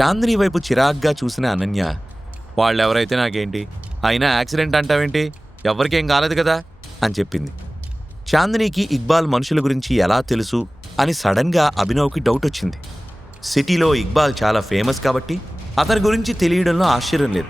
చాందిని వైపు చిరాగ్గా చూసిన అనన్య వాళ్ళెవరైతే నాకేంటి? అయినా యాక్సిడెంట్ అంటావేంటి? ఎవరికేం కాలేదు కదా? అని చెప్పింది. చాందినికి ఇక్బాల్ మనుషుల గురించి ఎలా తెలుసు అని సడన్గా అభినవ్కి డౌట్ వచ్చింది. సిటీలో ఇక్బాల్ చాలా ఫేమస్ కాబట్టి అతని గురించి తెలియడంలో ఆశ్చర్యం లేదు.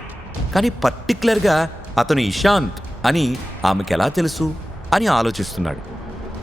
కానీ పర్టికులర్గా అతను ఇషాంత్ అని ఆమెకి ఎలా తెలుసు అని ఆలోచిస్తున్నాడు.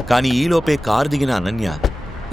కానీ ఈలోపే కారు దిగిన అనన్య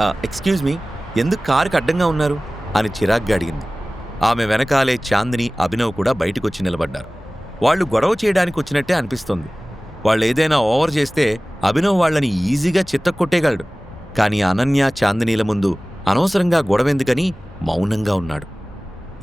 ఎక్స్క్యూజ్ మీ ఎందుకు కారుకి అడ్డంగా ఉన్నారు? అని చిరాగ్గా అడిగింది. ఆమె వెనకాలే చాందిని అభినవ్ కూడా బయటకొచ్చి నిలబడ్డారు. వాళ్ళు గొడవ చేయడానికి వచ్చినట్టే అనిపిస్తుంది. వాళ్ళు ఏదైనా ఓవర్ చేస్తే అభినవ్ వాళ్ళని ఈజీగా చిత్తకొట్టేయగలడు కానీ అనన్య చాందినీల ముందు అనవసరంగా గొడవెందుకని మౌనంగా ఉన్నాడు.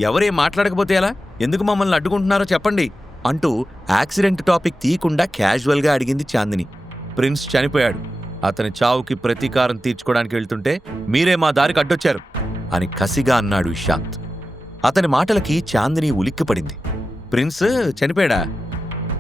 ఎవరే మాట్లాడకపోతే ఎలా? ఎందుకు మమ్మల్ని అడ్డుకుంటున్నారో చెప్పండి అంటూ యాక్సిడెంట్ టాపిక్ తీయకుండా క్యాజువల్గా అడిగింది చాందిని. ప్రిన్స్ చనిపోయాడు. అతని చావుకి ప్రతీకారం తీర్చుకోవడానికి వెళ్తుంటే మీరే మా దారికి అడ్డొచ్చారు. అని కసిగా అన్నాడు ఇషాంత్. అతని మాటలకి చాందిని ఉలిక్కిపడింది. ప్రిన్స్ చనిపోయాడా?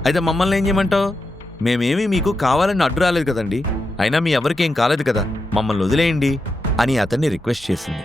అయితే మమ్మల్ని ఏం చేయమంటావు? మేమేమీ మీకు కావాలని అడ్డు రాలేదు కదండి. అయినా మీ ఎవరికేం కాలేదు కదా. మమ్మల్ని వదిలేయండి అని అతన్ని రిక్వెస్ట్ చేసింది.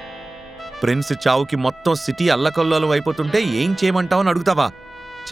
ప్రిన్స్ చావుకి మొత్తం సిటీ అల్లకల్లోలం అయిపోతుంటే ఏం చేయమంటావని అడుగుతావా?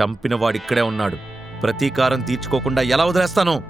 చంపిన వాడిక్కడే ఉన్నాడు. ప్రతీకారం తీర్చుకోకుండా ఎలా వదిలేస్తాను?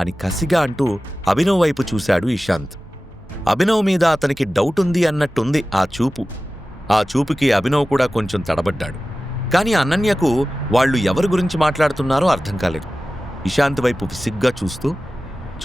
అని కసిగా అంటూ అభినవ్ వైపు చూశాడు ఇషాంత్. అభినవ్ మీద అతనికి డౌట్ ఉంది అన్నట్టుంది ఆ చూపు. ఆ చూపుకి అభినవ్ కూడా కొంచెం తడబడ్డాడు. కాని అనన్యకు వాళ్ళు ఎవరి గురించి మాట్లాడుతున్నారో అర్థం కాలేదు. ఇషాంత్ వైపు విసిగ్గా చూస్తూ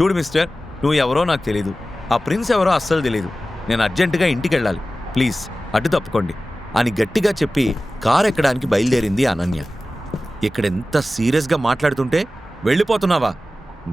చూడు మిస్టర్ నువ్వు ఎవరో నాకు తెలీదు. ఆ ప్రిన్స్ ఎవరో అస్సలు తెలీదు. నేను అర్జెంటుగా ఇంటికి వెళ్ళాలి ప్లీజ్ అడ్డు తప్పుకోండి అని గట్టిగా చెప్పి కార్ ఎక్కడానికి బయలుదేరింది అనన్య. ఇక్కడెంత సీరియస్గా మాట్లాడుతుంటే వెళ్ళిపోతున్నావా?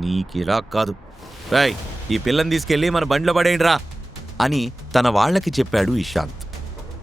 నీకిరా కాదు. రాయ్ ఈ పిల్లని తీసుకెళ్ళి మన బండిలో పడేయండిరా అని తన వాళ్ళకి చెప్పాడు ఇషాంత్.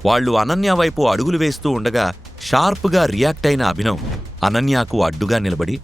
వాళ్ళు అనన్య వైపు అడుగులు వేస్తూ ఉండగా షార్ప్గా రియాక్ట్ అయిన అభినవ్ అనన్యకు అడ్డుగా నిలబడి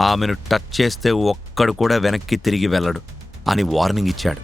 ఆమెను టచ్ చేస్తే ఒక్కడు కూడా వెనక్కి తిరిగి వెళ్ళడు అని వార్నింగ్ ఇచ్చాడు.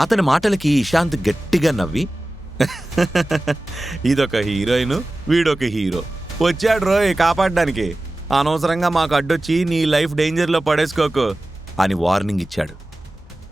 అతని మాటలకి ఇషాంత్ గట్టిగా నవ్వి ఇదొక హీరోయిన్ వీడొక హీరో. వచ్చాడు రోయ్ కాపాడడానికి. అనవసరంగా మాకు అడ్డొచ్చి నీ లైఫ్ డేంజర్లో పడేసుకోకు అని వార్నింగ్ ఇచ్చాడు.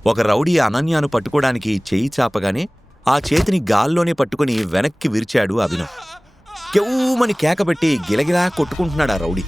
ఒక రౌడీ అనన్యాను పట్టుకోవడానికి చేయి చాపగానే ఆ చేతిని గాల్లోనే పట్టుకుని వెనక్కి విరిచాడు అభినవ్. కెవ్వుమని కేకపెట్టి గిలగిలా కొట్టుకుంటున్నాడు ఆ రౌడీ.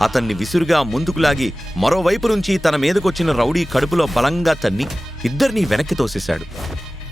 అతన్ని విసురుగా ముందుకు లాగి మరోవైపు నుంచి తన మీదకొచ్చిన రౌడీ కడుపులో బలంగా తన్ని ఇద్దరినీ వెనక్కి తోసేశాడు.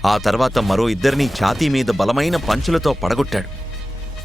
ఆ తర్వాత మరో ఇద్దరినీ ఛాతీ మీద బలమైన పంచులతో పడగొట్టాడు.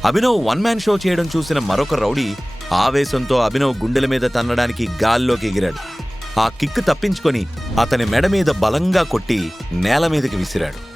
అభినవ్ వన్ మ్యాన్ షో చేయడం చూసిన మరొక రౌడీ ఆవేశంతో అభినవ్ గుండెల మీద తన్నడానికి గాల్లోకి ఎగిరాడు. ఆ కిక్ తప్పించుకొని అతని మెడ మీద బలంగా కొట్టి నేల మీదకి విసిరాడు.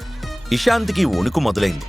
ఇషాంత్కి వణుకు మొదలైంది.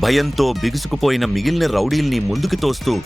భయంతో బిగుసుకుపోయిన మిగిలిన రౌడీల్ని ముందుకు తోస్తూ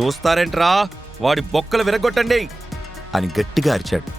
చూస్తారేంట్రా? వాడి బొక్కలు విరగొట్టండి అని గట్టిగా అరిచాడు.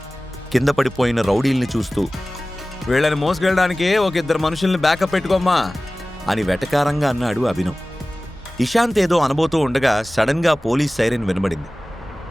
కింద పడిపోయిన రౌడీల్ని చూస్తూ వీళ్ళని మోసుకెళ్ళడానికే ఒక ఇద్దరు మనుషుల్ని బ్యాకప్ పెట్టుకోమ్మా! అని వెటకారంగా అన్నాడు అభినవ్. ఇషాంత్ ఏదో అనబోతూ ఉండగా సడన్గా పోలీస్ సైరన్ వినబడింది.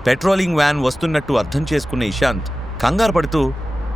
పెట్రోలింగ్ వ్యాన్ వస్తున్నట్టు అర్థం చేసుకున్న ఇషాంత్ కంగారు పడుతూ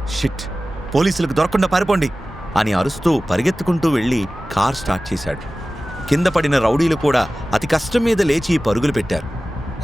షిట్ పోలీసులకు దొరకకుండా పారిపోండి అని అరుస్తూ పరిగెత్తుకుంటూ వెళ్ళి కార్ స్టార్ట్ చేశాడు. కింద పడిన రౌడీలు కూడా అతి కష్టం మీద లేచి పరుగులు పెట్టారు.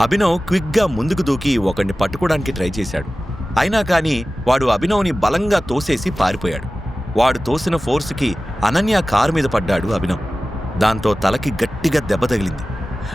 అభినవ్ క్విక్గా ముందుకు దూకి ఒకడిని పట్టుకోవడానికి ట్రై చేశాడు. అయినా కానీ వాడు అభినవ్ని బలంగా తోసేసి పారిపోయాడు. వాడు తోసిన ఫోర్స్కి అనన్య కారు మీద పడ్డాడు అభినవ్. దాంతో తలకి గట్టిగా దెబ్బ తగిలింది.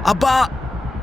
అబ్బా!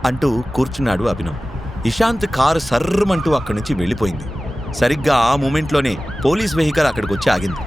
అంటూ కూర్చున్నాడు అభినవ్. ఇషాంత్ కారు సర్రమంటూ అక్కడి నుంచి వెళ్ళిపోయింది. సరిగ్గా ఆ మూమెంట్లోనే పోలీస్ వెహికల్ అక్కడికి వచ్చి ఆగింది.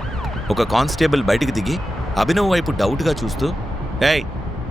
ఒక కానిస్టేబుల్ బయటికి దిగి అభినవ్ వైపు డౌట్గా చూస్తూ ఏయ్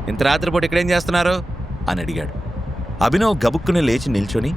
ఇంత రాత్రిపూట ఇక్కడేం చేస్తున్నారు? అని అడిగాడు. అభినవ్ గబుక్కున లేచి నిల్చొని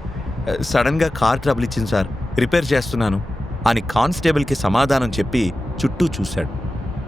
సడన్గా కార్ ట్రబుల్ ఇచ్చింది సార్ రిపేర్ చేస్తున్నాను అని కానిస్టేబుల్కి సమాధానం చెప్పి చుట్టూ చూశాడు.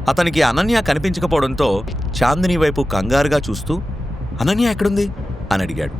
అతనికి అనన్య కనిపించకపోవడంతో చాందిని వైపు కంగారుగా చూస్తూ అనన్య ఎక్కడుంది? అని అడిగాడు.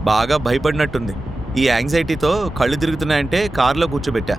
బాగా భయపడినట్టుంది. ఈ యాంగ్జైటీతో కళ్ళు తిరుగుతున్నాయంటే కారులో కూర్చోబెట్టా.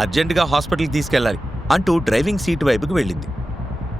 అర్జెంటుగా హాస్పిటల్కి తీసుకెళ్ళాలి అంటూ డ్రైవింగ్ సీట్ వైపుకు వెళ్ళింది.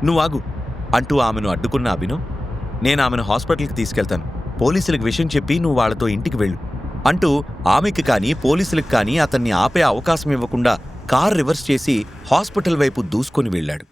నువ్వు ఆగు అంటూ ఆమెను అడ్డుకున్న అభినవ్ నేను ఆమెను హాస్పిటల్కి తీసుకెళ్తాను. పోలీసులకు విషయం చెప్పి నువ్వు వాళ్ళతో ఇంటికి వెళ్ళు అంటూ ఆమెకి కానీ పోలీసులకు కానీ అతన్ని ఆపే అవకాశం ఇవ్వకుండా కార్ రివర్స్ చేసి హాస్పిటల్ వైపు దూసుకొని వెళ్ళాడు.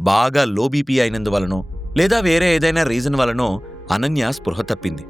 బాగా లో బీపీ అయినందువలనో లేదా వేరే ఏదైనా రీజన్ వలనో అనన్య స్పృహ తప్పింది.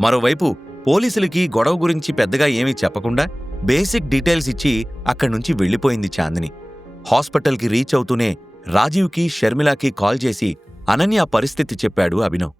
మరోవైపు పోలీసులకి గొడవ గురించి పెద్దగా ఏమీ చెప్పకుండా బేసిక్ డీటెయిల్స్ ఇచ్చి అక్కడి నుంచి వెళ్ళిపోయింది చాందిని. హాస్పిటల్కి రీచ్ అవుతూనే రాజీవ్కి షర్మిలాకి కాల్ చేసి అనన్య పరిస్థితి చెప్పాడు అభినవ్.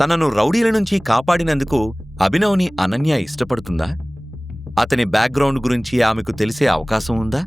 తనను రౌడీల నుంచి కాపాడినందుకు అభినవ్ని అనన్య ఇష్టపడుతుందా? అతని బ్యాక్గ్రౌండ్ గురించి ఆమెకు తెలిసే అవకాశం ఉందా?